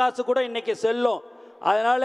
காசு கூட இன்னைக்கு செல்லும். அதனால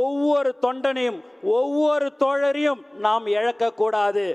ஒவ்வொரு தொண்டனையும் ஒவ்வொரு தோழரையும் நாம் இழக்கக்கூடாது.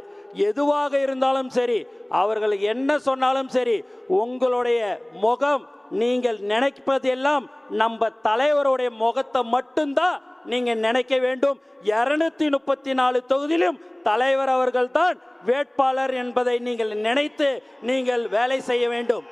எதுவாக இருந்தாலும் சரி அவர்கள் என்ன சொன்னாலும் சரி உங்களுடைய முகம் நீங்கள் நினைப்பதெல்லாம் நம்ம தலைவருடைய முகத்தை மட்டும்தான் நீங்க நினைக்க வேண்டும். இருநூத்தி முப்பத்தி நாலு தொகுதியிலும் தலைவர் அவர்கள்தான் வேட்பாளர் என்பதை நீங்கள் நினைத்து நீங்கள் வேலை செய்ய வேண்டும்.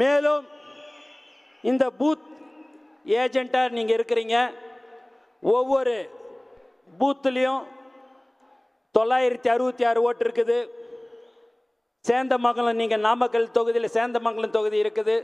மேலும் இந்த பூத் ஏஜெண்ட்டாக நீங்கள் இருக்கிறீங்க. ஒவ்வொரு பூத்துலேயும் தொள்ளாயிரத்தி அறுபத்தி ஆறு ஓட்டு இருக்குது. சேந்தமங்கலம் நீங்கள் நாமக்கல் தொகுதியில் சேந்தமங்கலம் தொகுதி இருக்குது.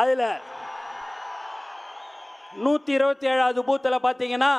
அதில் நூற்றி இருபத்தி ஏழாவது பூத்தில் பார்த்தீங்கன்னா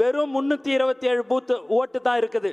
வெறும் முந்நூற்றி இருபத்தி ஏழு பூத்து ஓட்டு தான் இருக்குது.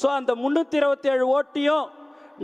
ஸோ அந்த முந்நூற்றி இருபத்தி ஏழு ஓட்டையும்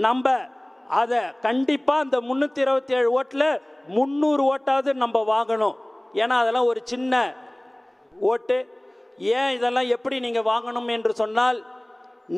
நம்ம அதை கண்டிப்பாக அந்த முந்நூற்றி இருபத்தி ஏழு ஓட்டில் முந்நூறு ஓட்டாவது நம்ம வாங்கணும். ஏன்னா அதெல்லாம் ஒரு சின்ன ஓட்டு. ஏன் இதெல்லாம் எப்படி நீங்கள் வாங்கணும் என்று சொன்னால்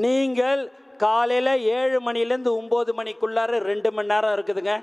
நீங்கள் காலையில் ஏழு மணிலேருந்து ஒம்பது மணிக்குள்ளார ரெண்டு மணி நேரம் இருக்குதுங்க.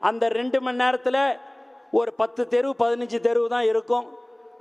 அந்த ரெண்டு மணி நேரத்தில் ஒரு பத்து தெரு பதினஞ்சு தெரு தான் இருக்கும்.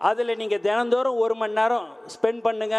அதில் நீங்கள் தினந்தோறும் ஒரு மணி நேரம் ஸ்பெண்ட் பண்ணுங்க.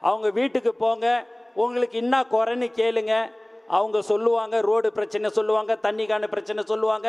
அவங்க வீட்டுக்கு போங்க. உங்களுக்கு என்ன குறைன்னு கேளுங்கள் அவங்க சொல்லுவாங்க ரோடு பிரச்சனை சொல்லுவாங்க தண்ணிக்கான பிரச்சனை சொல்லுவாங்க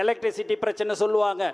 எலக்ட்ரிசிட்டி பிரச்சனை சொல்லுவாங்க.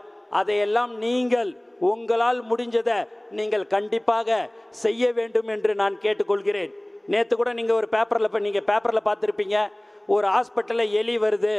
அதையெல்லாம் நீங்கள் உங்களால் முடிஞ்சதை நீங்கள் கண்டிப்பாக செய்ய வேண்டும் என்று நான் கேட்டுக்கொள்கிறேன். நேற்று கூட நீங்கள் ஒரு பேப்பரில் இப்போ நீங்கள் பேப்பரில் பார்த்துருப்பீங்க ஒரு ஹாஸ்பிட்டலில் எலி வருது.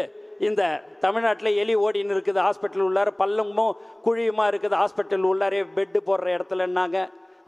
இந்த தமிழ்நாட்டில் எலி ஓடின்னு இருக்குது ஹாஸ்பிட்டல் உள்ளார பள்ளமும் குழியுமா இருக்குது ஹாஸ்பிட்டல் உள்ளாரே பெட்டு போடுற இடத்துலன்னாங்க.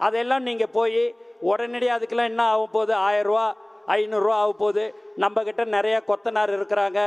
அதையெல்லாம் நீங்கள் போய் உடனடியாக அதுக்கெல்லாம் என்ன ஆகும் போகுது? ஆயிரரூவா ஐநூறுரூவா ஆக போகுது நம்மக்கிட்ட நிறையா கொத்தனார் இருக்கிறாங்க.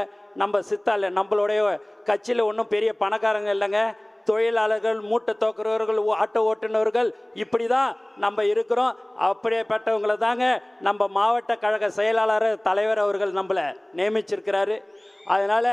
நம்ம சித்தால நம்மளுடைய கட்சியில் ஒன்றும் பெரிய பணக்காரங்க இல்லைங்க. தொழிலாளர்கள் மூட்டை தோக்குறவர்கள் ஆட்டோ ஓட்டுநர்கள் இப்படி தான் நம்ம இருக்கிறோம். அப்படியேப்பட்டவங்களை தாங்க நம்ம மாவட்ட கழக செயலாளர் தலைவர் அவர்கள் நம்மளை நியமிச்சிருக்கிறாரு. அதனால்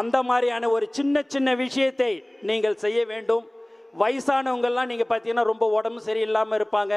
அந்த மாதிரியான ஒரு சின்ன சின்ன விஷயத்தை நீங்கள் செய்ய வேண்டும். வயசானவங்கள்லாம் நீங்கள் பார்த்தீங்கன்னா ரொம்ப உடம்பு சரியில்லாமல் இருப்பாங்க.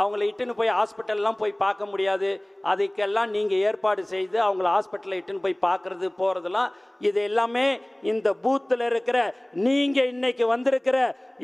அவங்கள இட்டுன்னு போய் ஹாஸ்பிட்டல்லாம் போய் பார்க்க முடியாது. அதுக்கெல்லாம் நீங்கள் ஏற்பாடு செய்து அவங்கள ஹாஸ்பிட்டலில் இட்டுன்னு போய் பார்க்குறது போகிறதெல்லாம் இது எல்லாமே இந்த பூத்தில் இருக்கிற நீங்கள் இன்னைக்கு வந்திருக்கிற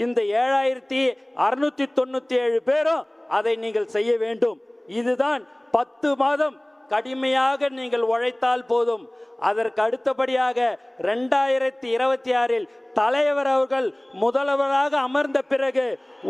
இந்த ஏழாயிரத்தி அறுநூத்தி தொண்ணூற்றி ஏழு பேரும் அதை நீங்கள் செய்ய வேண்டும். இதுதான் பத்து மாதம் கடுமையாக நீங்கள் உழைத்தால் போதும். அதற்கு அடுத்தபடியாக ரெண்டாயிரத்தி இருபத்தி ஆறில் தலைவர் அவர்கள் முதல்வராக அமர்ந்த பிறகு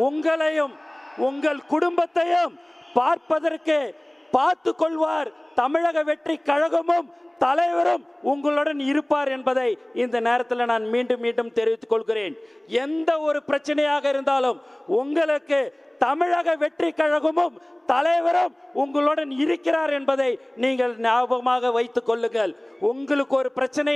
உங்களையும் உங்கள் குடும்பத்தையும் பார்ப்பதற்கு பார்த்து கொள்வார் தமிழக வெற்றி கழகமும் தலைவரும் உங்களுடன் இருப்பார் என்பதை இந்த நேரத்தில் நான் மீண்டும் மீண்டும் தெரிவித்துக் கொள்கிறேன். எந்த ஒரு பிரச்சனையாக இருந்தாலும் உங்களுக்கு தமிழக வெற்றி கழகமும் தலைவரும் உங்களுடன் இருக்கிறார் என்பதை நீங்கள் ஞாபகமாக வைத்துக் கொள்ளுங்கள். உங்களுக்கு ஒரு பிரச்சனை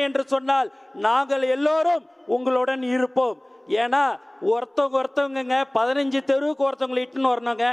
என்று சொன்னால் நாங்கள் எல்லோரும் உங்களுடன் இருப்போம். ஏன்னா ஒருத்தவங்க ஒருத்தவங்கங்க பதினஞ்சு தெருவுக்கு ஒருத்தவங்களை இட்டுன்னு வரணுங்க.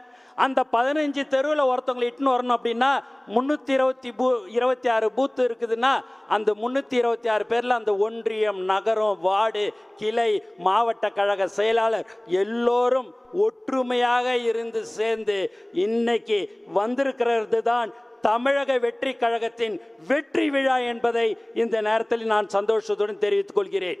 அந்த பதினஞ்சு தெருவில் ஒருத்தவங்களை இட்டுன்னு வரணும் அப்படின்னா முந்நூற்றி இருபத்தி பூ இருபத்தி ஆறு பூத்து இருக்குதுன்னா அந்த முந்நூற்றி இருபத்தி ஆறு பேரில் அந்த ஒன்றியம் நகரம் வார்டு கிளை மாவட்ட கழக செயலாளர் எல்லோரும் ஒற்றுமையாக இருந்து சேர்ந்து இன்னைக்கு வந்திருக்கிறது தான் தமிழக வெற்றி கழகத்தின் வெற்றி விழா என்பதை இந்த நேரத்தில் நான் சந்தோஷத்துடன் தெரிவித்துக் கொள்கிறேன்.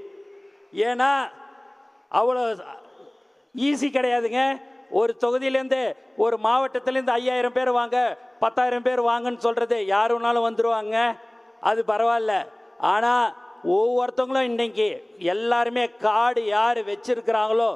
ஏன்னா அவ்வளோ ஈஸி கிடையாதுங்க. ஒரு தொகுதியிலேருந்து ஒரு மாவட்டத்திலேருந்து ஐயாயிரம் பேர் வாங்க பத்தாயிரம் பேர் வாங்கன்னு சொல்கிறது யார் வேணாலும் வந்துடுவாங்க அது பரவாயில்ல. ஆனால் ஒவ்வொருத்தவங்களும் இன்றைக்கி எல்லாருமே காடு யார் வச்சுருக்கிறாங்களோ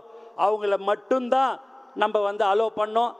அவங்கள மட்டும்தான் நம்ம வந்து அலோவ் பண்ணோம்.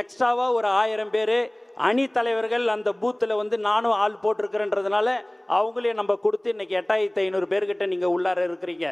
எக்ஸ்ட்ராவாக ஒரு ஆயிரம் பேர். அணி தலைவர்கள் அந்த பூத்தில் வந்து நானும் ஆள் போட்டிருக்கிறேன்றதுனால அவங்களையும் நம்ம கொடுத்து இன்னைக்கு எட்டாயிரத்தி ஐநூறு பேர்கிட்ட நீங்கள் உள்ளார இருக்கிறீங்க.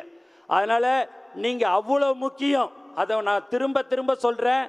அதனால் நீங்கள் அவ்வளோ முக்கியம். அதை நான் திரும்ப திரும்ப சொல்கிறேன்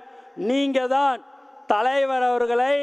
நீங்கள் தான் தலைவர் அவர்களை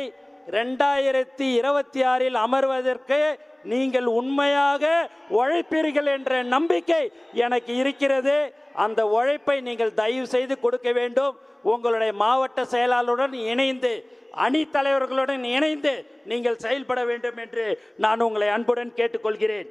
ரெண்டாயிரத்தி இருபத்தி ஆறில் அமர்வதற்கு நீங்கள் உண்மையாக உழைப்பீர்கள் என்ற நம்பிக்கை எனக்கு இருக்கிறது. அந்த உழைப்பை நீங்கள் தயவு செய்து கொடுக்க வேண்டும். உங்களுடைய மாவட்ட செயலாளருடன் இணைந்து அணி தலைவர்களுடன் இணைந்து நீங்கள் செயல்பட வேண்டும் என்று நான் உங்களை அன்புடன் கேட்டுக்கொள்கிறேன்.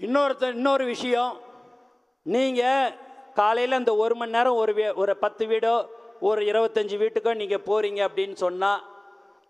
இன்னொருத்த இன்னொரு விஷயம். நீங்கள் காலையில் இந்த ஒரு மணி நேரம் ஒரு வீ- ஒரு பத்து வீடோ ஒரு இருபத்தஞ்சி வீட்டுக்கோ நீங்கள் போகிறீங்க அப்படின்னு சொன்னால்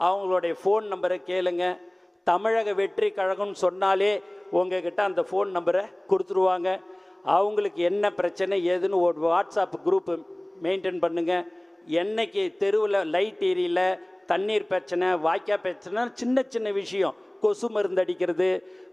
அவங்களுடைய ஃபோன் நம்பரை கேளுங்க. தமிழக வெற்றி கழகம்னு சொன்னாலே உங்ககிட்ட அந்த ஃபோன் நம்பரை கொடுத்துருவாங்க. அவங்களுக்கு என்ன பிரச்சனை ஏதுன்னு ஒரு வாட்ஸ்அப் குரூப்பு மெயின்டைன் பண்ணுங்கள் என்னைக்கு தெருவில் லைட் ஏரியில் தண்ணீர் பிரச்சனை வாய்க்கா பிரச்சனை சின்ன சின்ன விஷயம். கொசு மருந்து அடிக்கிறது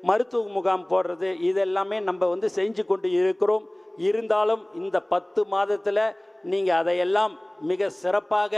மருத்துவ முகாம் போடுறது இதெல்லாமே நம்ம வந்து செஞ்சு கொண்டு இருக்கிறோம். இருந்தாலும் இந்த பத்து மாதத்தில் நீங்கள் அதையெல்லாம் மிக சிறப்பாக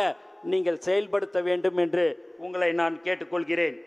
நீங்கள் செயல்படுத்த வேண்டும் என்று உங்களை நான் கேட்டுக்கொள்கிறேன்.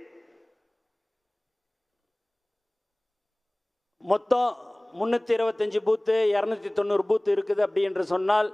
மொத்தம் முந்நூற்றி இருபத்தஞ்சி பூத்து இரநூத்தி தொண்ணூறு பூத்து இருக்குது அப்படி என்று சொன்னால்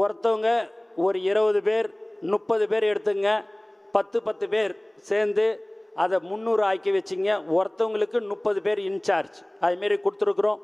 ஒருத்தவங்க ஒரு இருபது பேர் முப்பது பேர் எடுத்துங்க பத்து பத்து பேர் சேர்ந்து அதை முந்நூறு ஆக்கி வச்சிங்க. ஒருத்தவங்களுக்கு முப்பது பேர் இன்சார்ஜ் அதுமாரி கொடுத்துருக்குறோம்.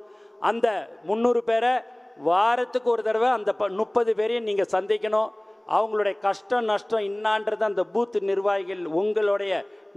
அந்த முந்நூறு பேரை வாரத்துக்கு ஒரு தடவை அந்த ப முப்பது பேரையும் நீங்கள் சந்திக்கணும். அவங்களுடைய கஷ்டம் நஷ்டம் இன்னான்றது அந்த பூத் நிர்வாகிகள் உங்களுடைய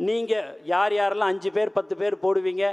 நீங்கள் யார் யாரெல்லாம் அஞ்சு பேர் பத்து பேர் போடுவீங்க.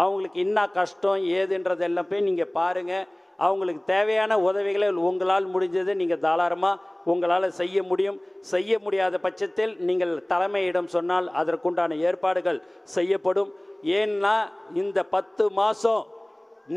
அவங்களுக்கு என்ன கஷ்டம் ஏதுன்றதெல்லாம் போய் நீங்கள் பாருங்கள் அவங்களுக்கு தேவையான உதவிகளை உங்களால் முடிஞ்சது நீங்கள் தாராளமாக உங்களால் செய்ய முடியும். செய்ய முடியாத பட்சத்தில் நீங்கள் தலைமையிடம் சொன்னால் அதற்குண்டான ஏற்பாடுகள் செய்யப்படும். ஏன்னா இந்த பத்து மாதம்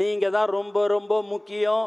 நீங்கள் தான் ரொம்ப ரொம்ப முக்கியம்.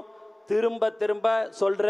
திரும்ப திரும்ப சொல்கிற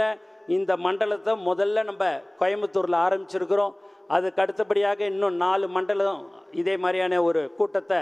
இந்த மண்டலத்தை முதல்ல நம்ம கோயம்புத்தூரில் ஆரம்பிச்சிருக்கிறோம். அதுக்கு அடுத்தபடியாக இன்னும் நாலு மண்டலம் இதே மாதிரியான ஒரு கூட்டத்தை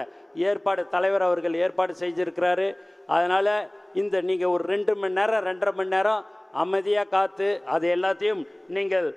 ஏற்பாடு தலைவர் அவர்கள் ஏற்பாடு செஞ்சுருக்கிறாரு அதனால் இந்த நீங்கள் ஒரு ரெண்டு மணி நேரம் ரெண்டரை மணி நேரம் அமைதியாக காத்து அது எல்லாத்தையும் நீங்கள்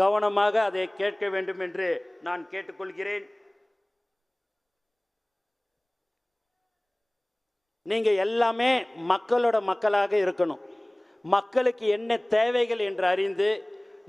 கவனமாக அதை கேட்க வேண்டும் என்று நான் கேட்டுக்கொள்கிறேன். நீங்கள் எல்லாமே மக்களோட மக்களாக இருக்கணும். மக்களுக்கு என்ன தேவைகள் என்று அறிந்து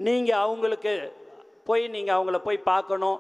நீங்கள் அவங்களுக்கு போய் நீங்கள் அவங்கள போய் பார்க்கணும்.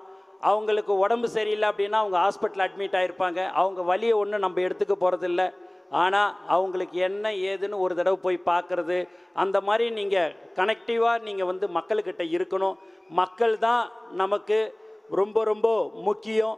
அவங்களுக்கு உடம்பு சரியில்லை அப்படின்னா அவங்க ஹாஸ்பிட்டல் அட்மிட் ஆகிருப்பாங்க அவங்க வழியை ஒன்றும் நம்ம எடுத்துக்க போகிறதில்ல ஆனால் அவங்களுக்கு என்ன ஏதுன்னு ஒரு தடவை போய் பார்க்குறது அந்த மாதிரி நீங்கள் கனெக்டிவாக நீங்கள் வந்து மக்கள்கிட்ட இருக்கணும். மக்கள் தான் நமக்கு ரொம்ப ரொம்ப முக்கியம்.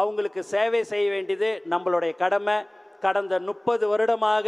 அவங்களுக்கு சேவை செய்ய வேண்டியது நம்மளுடைய கடமை. கடந்த முப்பது வருடமாக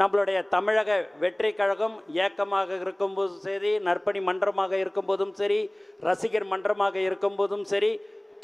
நம்மளுடைய தமிழக வெற்றி கழகம் இயக்கமாக இருக்கும்போதும் சரி நற்பணி மன்றமாக இருக்கும்போதும் சரி ரசிகர் மன்றமாக இருக்கும்போதும் சரி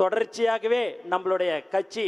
தொடர்ச்சியாகவே நம்மளுடைய கட்சி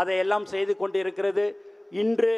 அதையெல்லாம் செய்து கொண்டிருக்கிறது. இன்று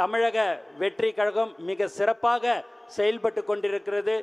தமிழக வெற்றி கழகம் மிக சிறப்பாக செயல்பட்டு கொண்டிருக்கிறது.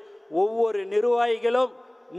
ஒவ்வொரு நிர்வாகிகளும்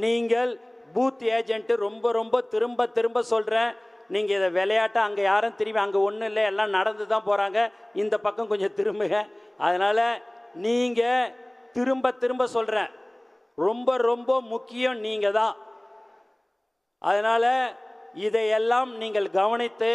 நீங்கள் பூத் ஏஜென்ட்டு ரொம்ப ரொம்ப திரும்ப திரும்ப சொல்கிறேன் நீங்கள் இதை விளையாட்டை அங்கே யாரும் திரும்பி அங்கே ஒன்றும் இல்லை எல்லாம் நடந்து தான் போகிறாங்க இந்த பக்கம் கொஞ்சம் திரும்புங்க. அதனால் நீங்கள் திரும்ப திரும்ப சொல்கிறேன் ரொம்ப ரொம்ப முக்கியம் நீங்கள் தான் அதனால் இதையெல்லாம் நீங்கள் கவனித்து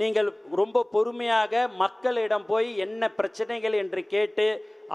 நீங்கள் ரொம்ப பொறுமையாக மக்களிடம் போய் என்ன பிரச்சனைகள் என்று கேட்டு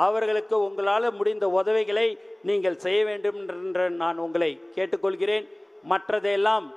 அவர்களுக்கு உங்களால் முடிந்த உதவிகளை நீங்கள் செய்ய வேண்டும் என்று நான் உங்களை கேட்டுக்கொள்கிறேன். மற்றதையெல்லாம்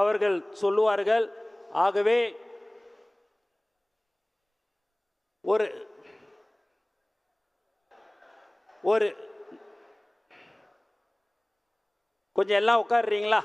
அவர்கள் சொல்லுவார்கள். ஆகவே ஒரு ஒரு கொஞ்சம் எல்லாம் உட்காடுறீங்களா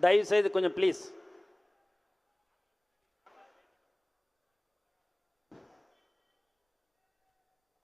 தயவுசெய்து கொஞ்சம் ப்ளீஸ்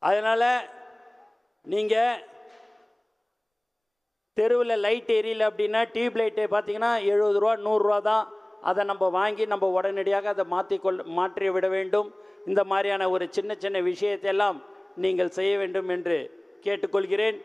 அதனால் நீங்கள் தெருவில் லைட் எரியல அப்படின்னா டியூப் லைட்டு பார்த்தீங்கன்னா எழுபது ரூபா நூறுரூவா தான். அதை நம்ம வாங்கி நம்ம உடனடியாக அதை மாற்றிக்கொள் மாற்றி விட வேண்டும். இந்த மாதிரியான ஒரு சின்ன சின்ன விஷயத்தையெல்லாம் நீங்கள் செய்ய வேண்டும் என்று கேட்டுக்கொள்கிறேன்.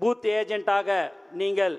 பூத் ஏஜெண்ட்டாக நீங்கள்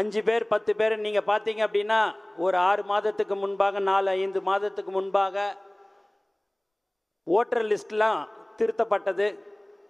அஞ்சு பேர் பத்து பேர் நீங்கள் பார்த்தீங்க அப்படின்னா ஒரு ஆறு மாதத்துக்கு முன்பாக நாலு ஐந்து மாதத்துக்கு முன்பாக ஓட்டர் லிஸ்ட்லாம் திருத்தப்பட்டது.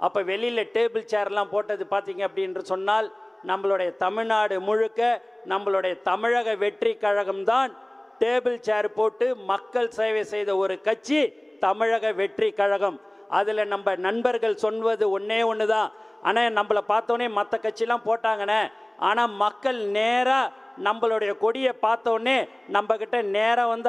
அப்போ வெளியில் டேபிள் சேர்லாம் போட்டது பார்த்தீங்க அப்படின்னு சொன்னால் நம்மளுடைய தமிழ்நாடு முழுக்க நம்மளுடைய தமிழக வெற்றி கழகம்தான் டேபிள் சேர் போட்டு மக்கள் சேவை செய்த ஒரு கட்சி தமிழக வெற்றி கழகம். அதில் நம்ம நண்பர்கள் சொல்வது ஒன்றே ஒன்று தான் ஆனால் நம்மளை பார்த்தோன்னே மற்ற கட்சிலாம் போட்டாங்கண்ணே ஆனால் மக்கள் நேராக நம்மளுடைய கொடியை பார்த்தோன்னே நம்மக்கிட்ட நேராக வந்து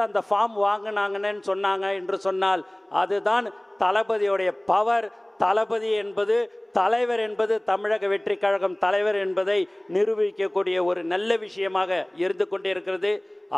அந்த ஃபார்ம் வாங்கினாங்கன்னு சொன்னாங்க என்று சொன்னால் அதுதான் தளபதியுடைய பவர் தளபதி என்பது தலைவர் என்பது தமிழக வெற்றி கழகம் தலைவர் என்பதை நிரூபிக்கக்கூடிய ஒரு நல்ல விஷயமாக இருந்து கொண்டிருக்கிறது.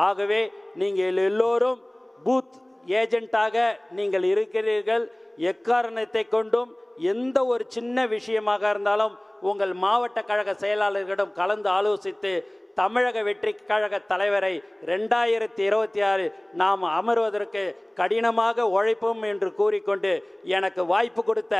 ஆகவே நீங்கள் எல்லோரும் பூத் ஏஜென்ட்டாக நீங்கள் இருக்கிறீர்கள். எக்காரணத்தை கொண்டும் எந்த ஒரு சின்ன விஷயமாக இருந்தாலும் உங்கள் மாவட்ட கழக செயலாளர்களிடம் கலந்து ஆலோசித்து தமிழக வெற்றி கழக தலைவரை ரெண்டாயிரத்தி இருபத்தி ஆறு நாம் அமர்வதற்கு கடினமாக உழைப்போம் என்று கூறிக்கொண்டு எனக்கு வாய்ப்பு கொடுத்த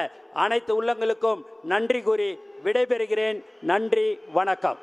அனைத்து உள்ளங்களுக்கும் நன்றி கூறி விடைபெறுகிறேன். நன்றி வணக்கம்.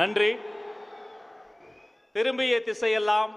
நன்றி. திரும்பிய திசையெல்லாம்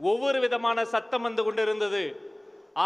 ஒவ்வொரு விதமான சத்தம் வந்து கொண்டிருந்தது.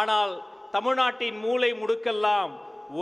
ஆனால் தமிழ்நாட்டின் மூளை முடுக்கெல்லாம்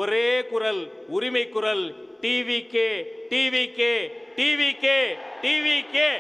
ஒரே குரல் உரிமை குரல் TV K TV K TV K TV K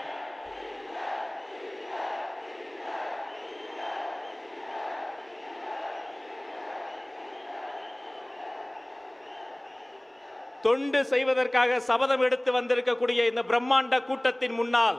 தொண்டு செய்வதற்காக சபதம் எடுத்து வந்திருக்கக்கூடிய இந்த பிரம்மாண்ட கூட்டத்தின் முன்னால்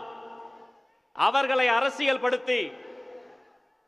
அவர்களை அரசியல் படுத்தி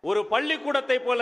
ஒரு பள்ளிக்கூடத்தை போல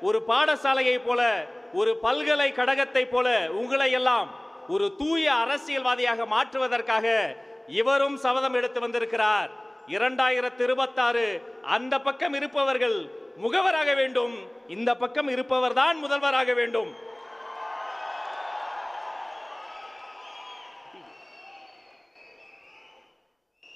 ஒரு பாடசாலையை போல ஒரு பல்கலைக்கழகத்தை போல உங்களை எல்லாம் ஒரு தூய அரசியல்வாதியாக மாற்றுவதற்காக இவரும் சபதம் எடுத்து வந்திருக்கிறார். இரண்டாயிரத்து இருபத்தாறு அந்த பக்கம் இருப்பவர்கள் முகவராக வேண்டும். இந்த பக்கம் இருப்பவர்தான் முதல்வராக வேண்டும்.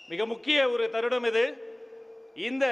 மிக முக்கிய ஒரு தருணம் இது. இந்த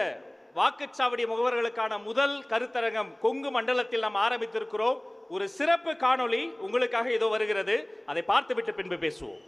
வாக்குச்சாவடி முகவர்களுக்கான முதல் கருத்தரங்கம் கொங்கு மண்டலத்தில் நாம் ஆரம்பித்திருக்கிறோம். ஒரு சிறப்பு காணொளி உங்களுக்காக இதோ வருகிறது. அதை பார்த்துவிட்டு பின்பு பேசுவோம்.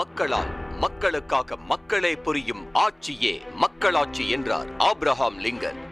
மக்களால் மக்களுக்காக மக்களே புரியும் ஆட்சியே மக்களாட்சி என்றார் ஆப்ரஹாம் லிங்கன்.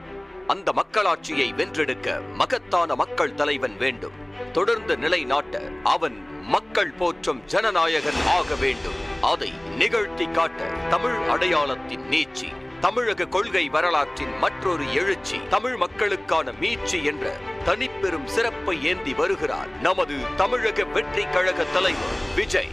அந்த மக்களாட்சியை வென்றெடுக்க மகத்தான மக்கள் தலைவன் வேண்டும். தொடர்ந்து நிலைநாட்ட அவன் மக்கள் போற்றும் ஜனநாயகன் ஆக வேண்டும். அதை நிகழ்த்தி காட்ட தமிழ் அடையாளத்தின் நீச்சி தமிழக கொள்கை வரலாற்றின் மற்றொரு எழுச்சி தமிழ் மக்களுக்கான மீட்சி என்ற தனிப்பெரும் சிறப்பை ஏந்தி வருகிறார் நமது தமிழக வெற்றி கழக தலைவர் விஜய்.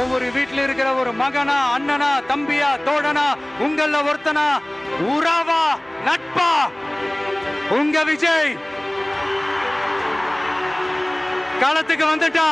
ஒவ்வொரு வீட்டில் இருக்கிற ஒரு மகனா அண்ணனா தம்பியா தோழனா உங்கள ஒருத்தனா உறவா நட்பா? உங்க விஜய் காலத்துக்கு வந்துட்டா?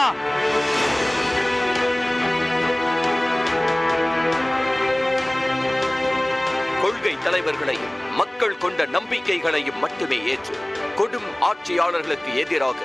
கொள்கை தலைவர்களையும் மக்கள் கொண்ட நம்பிக்கைகளையும் மட்டுமே ஏற்று கொடும் ஆட்சியாளர்களுக்கு எதிராக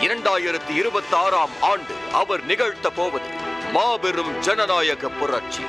இரண்டாயிரத்தி இருபத்தி ஆறாம் ஆண்டு அவர் நிகழ்த்த போவது மாபெரும் ஜனநாயக புரட்சி.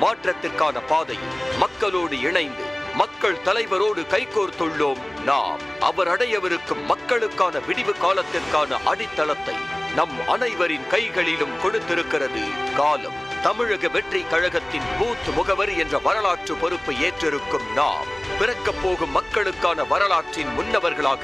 மாற்றத்திற்கான பாதையில் மக்களோடு இணைந்து மக்கள் தலைவரோடு கைகோர்த்துள்ளோம் நாம். அவர் அடையவிருக்கும் மக்களுக்கான விடிவு காலத்திற்கான அடித்தளத்தை நம் அனைவரின் கைகளிலும் கொடுத்திருக்கிறது. காலம் தமிழக வெற்றி கழகத்தின் பூத் முகவர் என்ற வரலாற்று பொறுப்பை ஏற்றிருக்கும் நாம். பிறக்கப் போகும் மக்களுக்கான வரலாற்றின் முன்னவர்களாக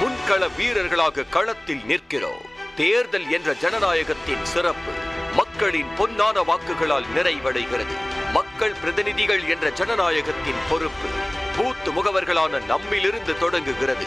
முன்கள வீரர்களாக களத்தில் நிற்கிறோம். தேர்தல் என்ற ஜனநாயகத்தின் சிறப்பு மக்களின் பொன்னான வாக்குகளால் நிறைவடைகிறது. மக்கள் பிரதிநிதிகள் என்ற ஜனநாயகத்தின் பொறுப்பு பூத் முகவர்களான நம்மிலிருந்து தொடங்குகிறது.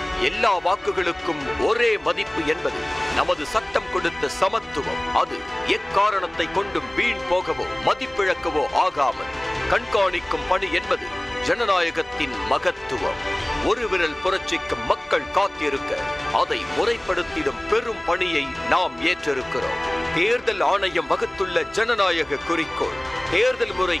எல்லா வாக்குகளுக்கும் ஒரே மதிப்பு என்பது நமது சட்டம் கொடுத்த சமத்துவம். அது எக்காரணத்தை கொண்டும் வீண் போகவோ மதிப்பிழக்கவோ ஆகாமல் கண்காணிக்கும் பணி என்பது ஜனநாயகத்தின் மகத்துவம். ஒரு விரல் புரட்சிக்கு மக்கள் காத்திருக்க அதை முறைப்படுத்திடும் பெரும் பணியை நாம் ஏற்றிருக்கிறோம். தேர்தல் ஆணையம் வகுத்துள்ள ஜனநாயக குறிக்கோள் தேர்தல் முறை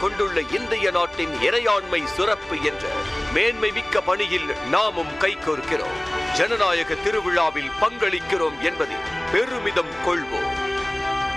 கொண்டுள்ள இந்திய நாட்டின் இறையாண்மை சிறப்பு என்ற மேன்மை மிக்க பணியில் நாமும் கைகோர்க்கிறோம். ஜனநாயக திருவிழாவில் பங்களிக்கிறோம் என்பதில் பெருமிதம் கொள்வோம்.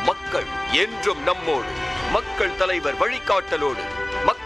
மக்கள் என்றும் நம்மோடு மக்கள் தலைவர் வழிகாட்டலோடு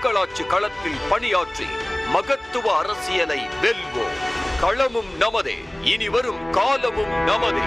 மக்களாட்சி களத்தில் பணியாற்றி மகத்துவ அரசியலை வெல்வோம். களமும் நமதே. இனி வரும் காலமும் நமதே.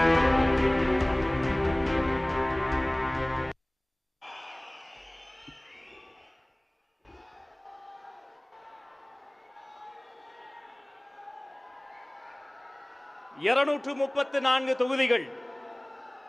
இருநூற்று முப்பத்து நான்கு தொகுதிகள்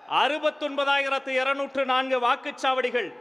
அறுபத்தொன்பதாயிரத்து இருநூற்று நான்கு வாக்குச்சாவடிகள்.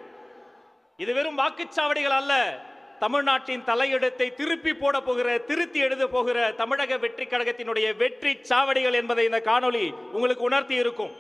இது வெறும் வாக்குச்சாவடிகள் அல்ல தமிழ்நாட்டின் தலையிடத்தை திருப்பி போட போகிற திருத்தி எழுத போகிற தமிழக வெற்றி கழகத்தினுடைய வெற்றி சாவடிகள் என்பதை இந்த காணொலி உங்களுக்கு உணர்த்தி இருக்கும்.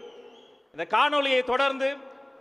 இந்த காணொலியை தொடர்ந்து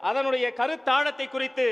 அதனுடைய கருத்தாழத்தை குறித்து